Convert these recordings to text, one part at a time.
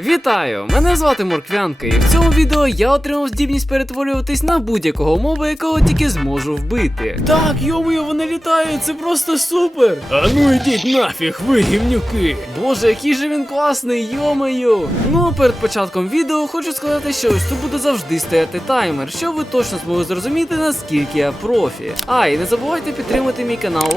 Вітаю! Мене звати Морквянка, і в цьому відео я отримав здібність перетворюватись на будь-якого моба, якого тільки зможу вбити. Так, йомою, вони літають, це просто супер! А ну йдіть нафіг, ви гівнюки! Боже, який же він класний, йомою! Ну, а перед початком відео хочу сказати, що ось тут буде завжди стояти таймер, щоб ви точно змогли зрозуміти, наскільки я профі. А, і не забувайте підтримати мій канал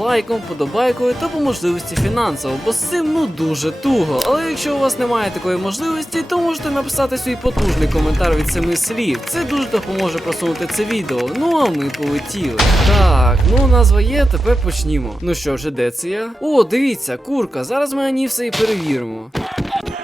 лайком, подобайкою та по можливості фінансово, бо з цим ну дуже туго. Але якщо у вас немає такої можливості, то можете написати свій потужний коментар від семи слів. Це дуже допоможе просунути це відео. Ну а ми полетіли. Так, ну назва є, тепер почнімо. Ну що ж, де це я? О, дивіться, курка. Зараз ми ані все і перевіримо.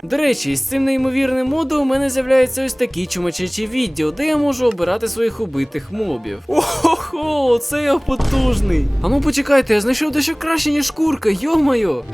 До речі, з цим неймовірним модом у мене з'являється ось такий чумачечий відділ, де я можу обирати своїх убитих мобів. Охо, це я потужний. А ну почекайте, я знайшов дещо краще, ніж курка, йомайо.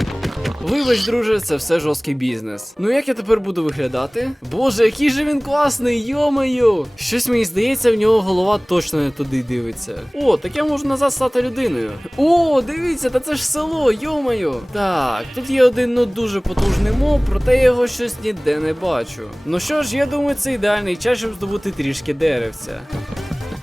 Вибач, друже, це все жорсткий бізнес. Ну як я тепер буду виглядати? Боже, який же він класний, йомаю! Щось мені здається, в нього голова точно не туди дивиться. О, так я можу назад стати людиною. О, дивіться, та це ж село, йомаю! Так, тут є один ну дуже потужний моб, проте я його щось ніде не бачу. Ну що ж, я думаю, це ідеальний час, щоб здобути трішки деревця.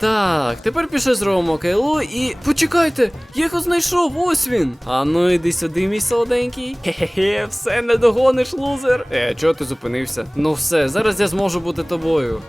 Так, тепер пішли зробимо кайло і. Почекайте! Я його знайшов, ось він! А ну іди сюди, мій солоденький. Хе-хе, все не догониш, лузер. Е, чого ти зупинився? Ну все, зараз я зможу бути тобою.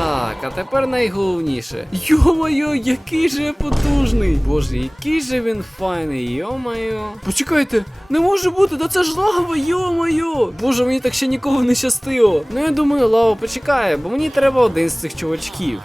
Так, а тепер найголовніше. Йо-моє, який же я потужний! Боже, який же він файний, йо-моє. Почекайте, не може бути, да це ж лава, йо-моє! Боже, мені так ще ніколи не щастило. Ну я думаю, лава почекає, бо мені треба один з цих чувачків.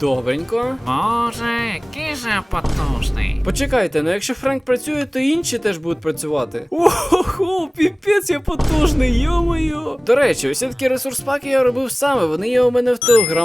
Добренько. Боже, який же потужний. Почекайте, ну якщо Френк працює, то інші теж будуть працювати. Ого, піпець я потужний, йо-моє. До речі, ось такі ресурс паки я робив саме, вони є у мене в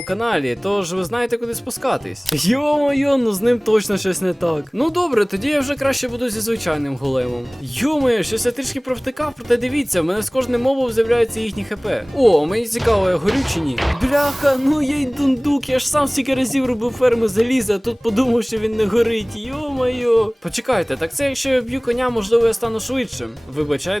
телеграм-каналі, тож ви знаєте, куди спускатись. Йо-моє, ну з ним точно щось не так. Ну добре, тоді я вже краще буду зі звичайним големом. Йо-моє, щось я трішки провтикав, проте дивіться, в мене з кожним мобом з'являється їхні хп. О, мені цікаво, я горю чи ні. Бляха, ну я й дундук, я ж сам стільки разів робив ферми заліза, а тут подумав, що він не горить. Йо-моє. Почекайте, так це якщо я б'ю коня, можливо, я стану швидшим. Вибачай,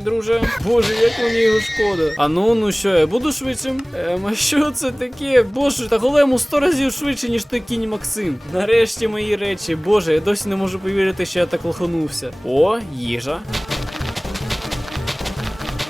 друже. Боже, як мені його шкода. А ну, ну що, я буду швидшим? Ем, а що це таке? Боже, та голему 100 разів швидше, ніж той кінь Максим. Нарешті мої речі. Боже, я досі не можу повірити, що я так лоханувся. О, їжа.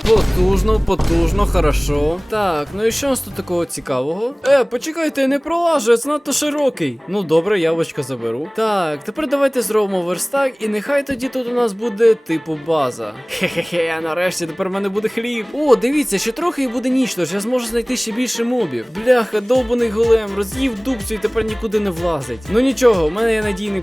Потужно, потужно, хорошо. Так, ну і що у нас тут такого цікавого? Е, почекайте, не пролажу, я занадто широкий. Ну добре, яблучко заберу. Так, тепер давайте зробимо верстак, і нехай тоді тут у нас буде типу база. Хе-хе-хе, нарешті тепер в мене буде хліб. О, дивіться, ще трохи і буде ніч, тож я зможу знайти ще більше мобів. Бляха, довбаний голем, роз'їв дубцю і тепер нікуди не влазить. Ну нічого, в мене є надійний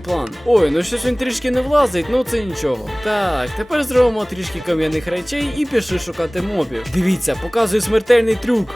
план. Ой, ну щось він трішки не влазить, ну це нічого. Так, тепер зробимо трішки кам'яних речей і пішли шукати мобів. Дивіться, показую смертельний трюк.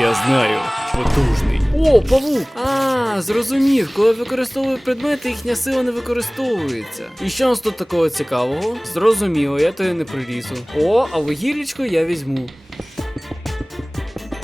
Я знаю, потужний. О, павук! А, зрозумів, коли використовую предмети, їхня сила не використовується. І що у нас тут такого цікавого? Зрозуміло, я то не прилізу. О, а вугілечко я візьму.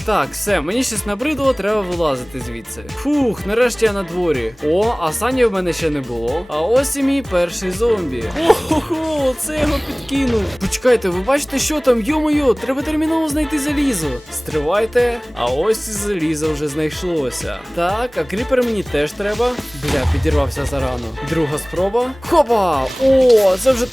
Так, все, мені щось набридло, треба вилазити звідси. Фух, нарешті я на дворі. О, а сані в мене ще не було. А ось і мій перший зомбі. Ого, це його підкинув. Почекайте, ви бачите, що там? Йо-моє, треба терміново знайти залізо. Стривайте, а ось і залізо вже знайшлося. Так, а кріпер мені теж треба. Бля, підірвався зарано. Друга спроба. Хопа! О, це вже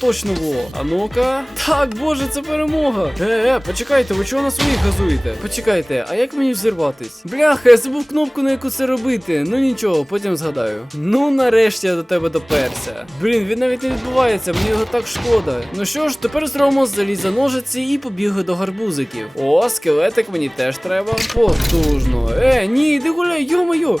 точно було. А ну-ка. Так, боже, це перемога. Е, е, почекайте, ви чого на своїх газуєте? Почекайте, а як мені взірватись? Бляха, я забув кнопку, на яку це робити. Ну нічого, потім згадаю. Ну нарешті я до тебе доперся. Блін, він навіть не відбувається, мені його так шкода. Ну що ж, тепер зробимо заліза ножиці і побігли до гарбузиків. О, скелетик мені теж треба. Потужно. Е, ні, іди гуляй, йомою.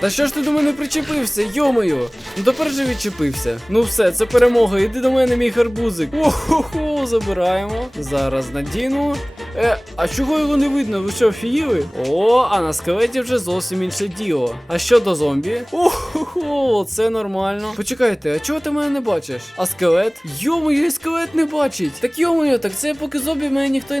Та що ж ти до мене причепився, йомою? Ну тепер же відчепився. Ну все, це перемога. Іди до мене, мій гарбузик. Охо, забираємо. Зараз надіну. Е, а чого його не видно? Ви що, офігіли? О, а на скелеті вже зовсім інше діло. А що до зомбі? Охо, це нормально. Почекайте, а чого ти мене не бачиш? А скелет? Йо-моє, скелет не бачить. Так йо-моє, так це поки зомбі мене ніхто й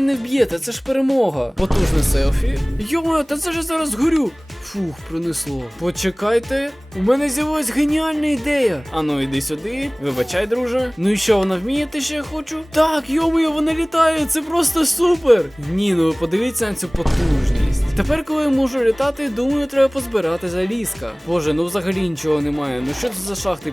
не вб'є, це ж перемога. Потужне селфі. Йо-моє, та це ж зараз горю. Фух, принесло. Почекайте, у мене з'явилась геніальна ідея. Ану, іди сюди. Вибачай, друже. Ну і що, вона вміє те, що я хочу? Так, йомою, вона літає, це просто супер. Ні, ну ви подивіться на цю потужність. Тепер, коли можу літати, думаю, треба позбирати залізка. Боже, ну взагалі нічого немає. Ну що це за шахти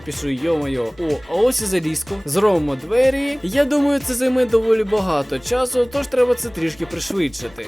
пішли, йомайо. О, а ось і залізко. Зробимо двері. Я думаю, це займе доволі багато часу, тож треба це трішки пришвидшити.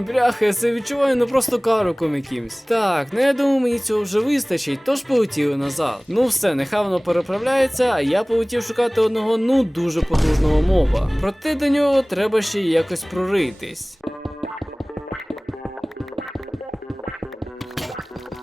Бляха, я це відчуваю ну просто каруком якимсь. Так, ну я думаю, мені цього вже вистачить, тож полетіли назад. Ну все, нехай воно переправляється, а я полетів шукати одного ну дуже потужного моба. Проте до нього треба ще якось проритись.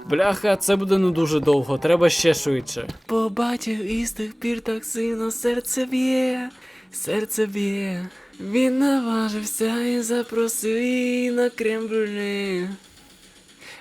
Бляха, це буде не дуже довго, треба ще швидше. Побачив і з тих пір так сильно серце б'є, серце б'є. Він наважився і запросив на крем-брюле.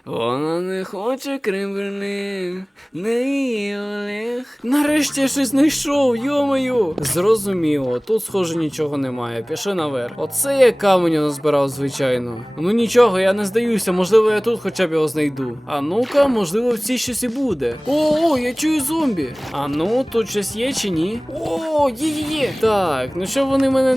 Вона не хоче крем-брюле, не її Олег. Нарешті щось знайшов, йомаю. Зрозуміло, тут схоже нічого немає. Пішли наверх. Оце я каменю назбирав, звичайно. Ну нічого, я не здаюся, можливо, я тут хоча б його знайду. А ну-ка, можливо, в цій щось і буде. О, о, я чую зомбі. А ну, тут щось є чи ні? О, є, є, є. Так, ну щоб вони мене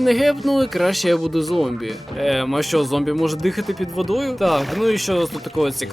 не гепнули, краще я буду зомбі. Ем, а що, зомбі може дихати під водою? Так, ну і що тут такого цікавого?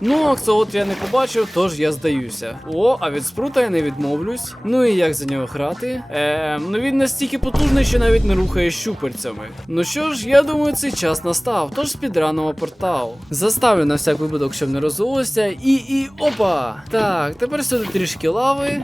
Ну, аксолот я не побачив, тож я здаюся. О, а від спрута я не відмовлюсь. Ну і як за нього грати? Ем, ну він настільки потужний, що навіть не рухає щупальцями. Ну що ж, я думаю, цей час настав, тож спідранимо портал. Заставлю на всяк випадок, щоб не розвелося. І і опа! Так, тепер сюди трішки лави.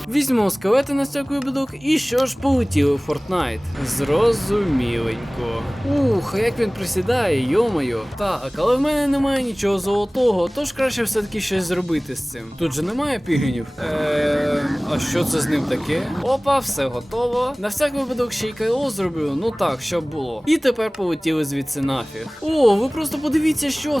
Візьмемо скелети на всяк випадок і що ж полетіли в Fortnite. Зрозуміленько. Ух, а як він присідає, йомайо. Так, але в мене немає нічого золотого, тож краще все-таки щось зробити з цим. Тут же немає пігінів. Е, а що це з ним таке? Опа, все готово. На всяк випадок ще й кайло зроблю, ну так, щоб було. І тепер полетіли звідси нафіг. О, ви просто подивіться, що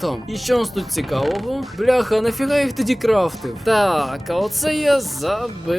там. І що у нас тут цікавого? Бляха, нафіга їх тоді крафтив? Так, а оце я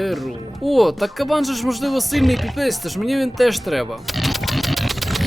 заберу. О, так кабан же ж можливо сильний піпець, тож мені він теж треба.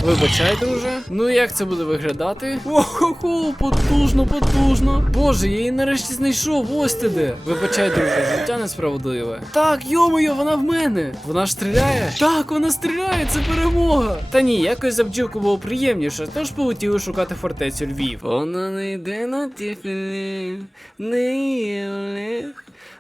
Вибачай, друже. Ну як це буде виглядати? Охо, потужно, потужно. Боже, я її нарешті знайшов. Ось ти де. Вибачай, друже, життя несправедливе. Так, йомою, вона в мене. Вона ж стріляє. Так, вона стріляє, це перемога. Та ні, якось за бджілку було приємніше, тож полетіли шукати фортецю Львів. Вона не йде на тіфілі, не є Олег.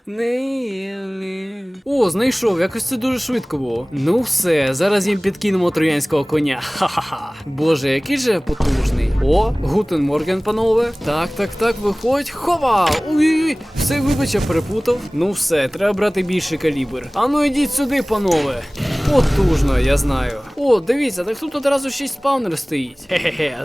Не О, знайшов, якось це дуже швидко було. Ну все, зараз їм підкинемо троянського коня. Ха-ха-ха. Боже, який же потужний. О, Гутен Морген, панове. Так, так, так, виходь. Хова! Ой-ой-ой, все, вибач, я перепутав. Ну все, треба брати більший калібр. А ну ідіть сюди, панове. Потужно, я знаю. О, дивіться, так тут одразу 6 спаунер стоїть. Хе-хе-хе,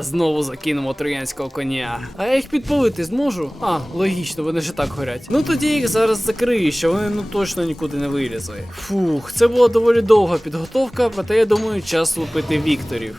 знову закинемо троянського коня. А я їх підпалити зможу? А, логічно, вони ж так горять. Ну тоді їх зараз закрию, що вони ну точно нікуди не вилізли. Фух, це була доволі довга підготовка, проте я думаю, час лупити Вікторів.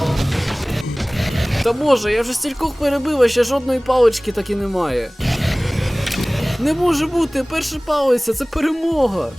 Та боже, я вже стількох перебив, а ще жодної палички так і немає. Не може бути, перша палиця, це перемога.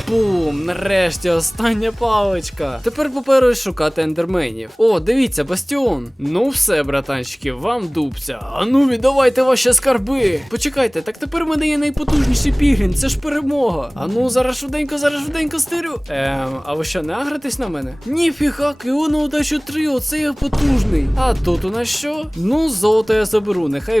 Бум, нарешті остання паличка. Тепер попереду шукати ендерменів. О, дивіться, бастіон. Ну все, братанчики, вам дубця. А ну віддавайте ваші скарби. Почекайте, так тепер в мене є найпотужніший пігін, це ж перемога. А ну зараз швиденько, зараз швиденько стирю. Ем, а ви що, не агритесь на мене? Ніфіга, Кіо на удачу 3, оце я потужний. А тут у нас що? Ну, золото я заберу, нехай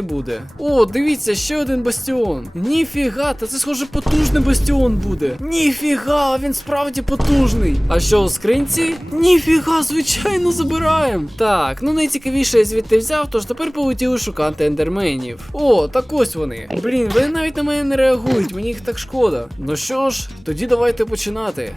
буде. О, дивіться, ще один бастіон. Ніфіга, та це схоже потужний бастіон буде. Ніфіга, він справді потужний. А що у скринці? Ніфіга, звичайно, забираємо. Так, ну найцікавіше я звідти взяв, тож тепер полетіли шукати ендерменів. О, так ось вони. Блін, вони навіть на мене не реагують, мені їх так шкода. Ну що ж, тоді давайте починати.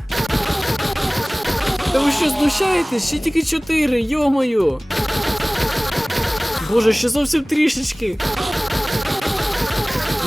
Та ви що знущаєтесь? Ще тільки чотири, йомаю. Боже, ще зовсім трішечки.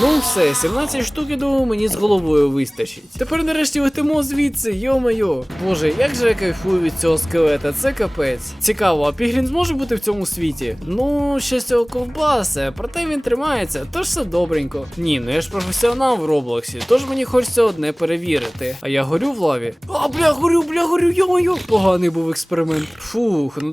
Ну все, 17 штук, я думаю, мені з головою вистачить. Тепер нарешті летимо звідси, йо-моє. Боже, як же я кайфую від цього скелета, це капець. Цікаво, а Піглін зможе бути в цьому світі? Ну, ще з цього ковбаси, проте він тримається, тож все добренько. Ні, ну я ж професіонал в Роблоксі, тож мені хочеться одне перевірити. А я горю в лаві. А, бля, горю, бля, горю, йо-моє. Поганий був експеримент. Фух, ну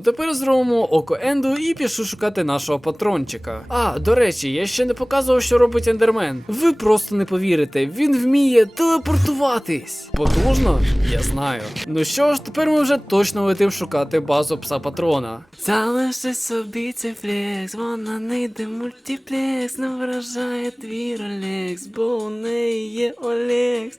тепер зробимо око Енду і пішу шукати нашого патрончика. А, до речі, я ще не показував, що робить ендермен. Ви просто не повірите, він вміє телепортуватись. Потужно? Я знаю. Ну що ж, тепер ми вже точно летим шукати базу пса патрона. Залиши собі цей флекс, вона не йде мультиплекс, не вражає твій Ролекс, бо у неї є Олекс.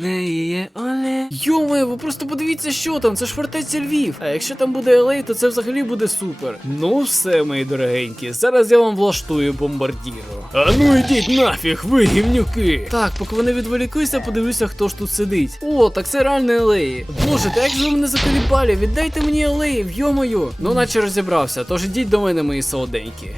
Не є Оле. Йоме, ви просто подивіться, що там, це ж фортеця Львів. А якщо там буде Елей, то це взагалі буде супер. Ну все, мої дорогенькі, зараз я вам влаштую бомбардіру. А ну ідіть нафіг, ви гівнюки. Так, поки вони відволіклися, подивлюся, хто ж тут сидить. О, так це реально Елеї. Боже, та як же ви мене заколібалі? Віддайте мені Елеїв, йомою. Ну, наче розібрався, тож ідіть до мене, мої солоденькі.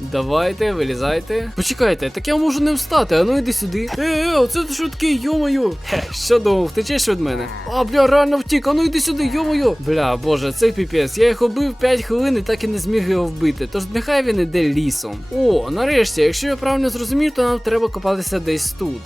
Давайте, вилізайте. Почекайте, так я можу не встати, а ну йди сюди. Е, е, оце ти що таке, йомою. Хе, що думав, втечеш від мене? А, бля, реально втік, а ну йди сюди, йомою. Бля, боже, це піпець. Я їх оббив 5 хвилин і так і не зміг його вбити. Тож нехай він іде лісом. О, нарешті, якщо я правильно зрозумів, то нам треба копатися десь тут.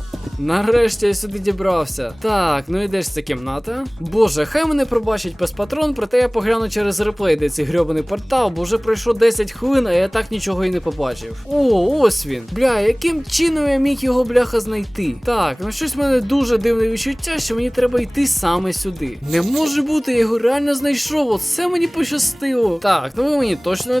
Нарешті я сюди дібрався. Так, ну і де ж ця кімната? Боже, хай мене пробачить без патрон, проте я погляну через реплей, де цей грьобаний портал, бо вже пройшло 10 хвилин, а я так нічого і не побачив. О, ось він. Бля, яким чином я міг його бляха знайти? Так, ну щось в мене дуже дивне відчуття, що мені треба йти саме сюди. Не може бути, я його реально знайшов. Оце мені пощастило. Так, ну мені точно не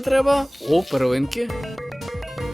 треба. О, перлинки.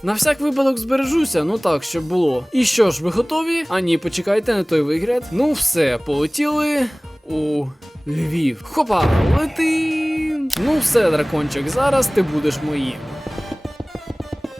На всяк випадок збережуся, ну так, щоб було. І що ж, ви готові? А ні, почекайте на той вигляд. Ну все, полетіли у Львів. Хопа, лети. Ну все, дракончик, зараз ти будеш моїм.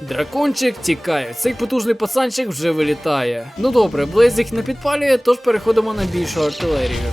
Дракончик тікає, цей потужний пацанчик вже вилітає. Ну добре, Блейз не підпалює, тож переходимо на більшу артилерію.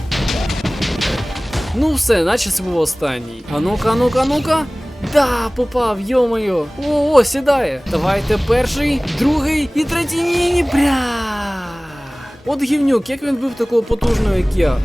Ну все, наче це був останній. А ну-ка, ну-ка, ну-ка. Да, попав, йомою. О, о, сідає. Давайте перший, другий і третій. Ні, ні, бля. От гівнюк, як він бив такого потужного, як я.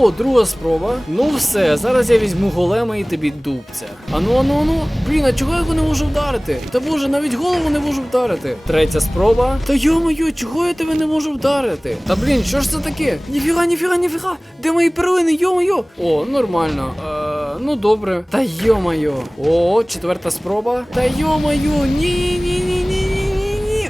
О, друга спроба. Ну все, зараз я візьму голема і тобі дубця. Ану, ану, ану. Блін, а чого я його не можу вдарити? Та боже, навіть голову не можу вдарити. Третя спроба. Та йо-моє, чого я тебе не можу вдарити? Та блін, що ж це таке? Ніфіга, ніфіга, ніфіга. Де мої перлини, йо-моє? О, нормально. Е, ну добре. Та йо-моє. О, четверта спроба. Та йо-моє, ні, ні, ні, ні, ні, ні, ні.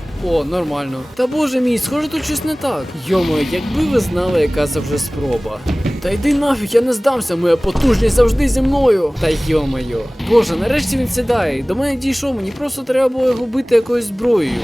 О, нормально. Та боже мій, схоже, тут щось не так. Йомо, якби ви знали, яка це вже спроба. Та йди нафіг, я не здамся, моя потужність завжди зі мною. Та йомайо. Боже, нарешті він сідає. До мене дійшов, мені просто треба було його бити якоюсь зброєю.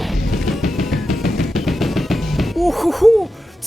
Уху-ху!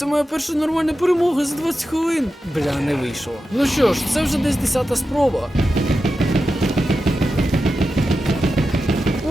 Це моя перша нормальна перемога за 20 хвилин. Бля, не вийшло. Ну що ж, це вже десь десята спроба.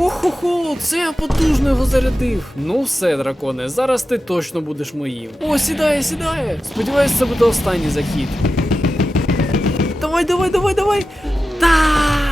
Охо-хо, це я потужно його зарядив. Ну все, драконе, зараз ти точно будеш моїм. О, сідає, сідає. Сподіваюсь, це буде останній захід. Давай, давай, давай, давай. Так,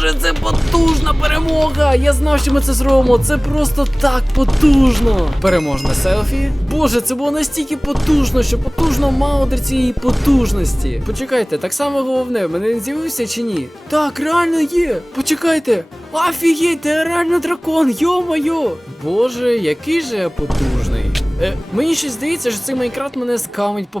боже, це потужна перемога! Я знав, що ми це зробимо. Це просто так потужно. Переможне селфі. Боже, це було настільки потужно, що потужно мало для цієї потужності. Почекайте, так само головне, в мене він з'явився чи ні? Так, реально є. Почекайте. Офігеть, ти реально дракон, йо-моє! Боже, який же я потужний. Е, мені ще здається, що цей Майнкрафт мене скамить по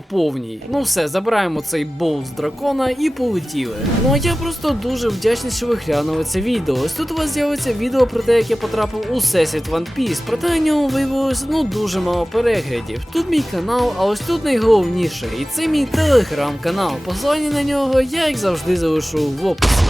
повній. Ну все, забираємо цей бол з дракона і полетіли. Ну а я просто дуже вдячний, що ви глянули це відео. Ось тут у вас з'явиться відео про те, як я потрапив у Всесвіт One Piece. Проте на ньому виявилось ну дуже мало переглядів. Тут мій канал, а ось тут найголовніше. І це мій телеграм-канал. Посилання на нього я як завжди залишу в описі.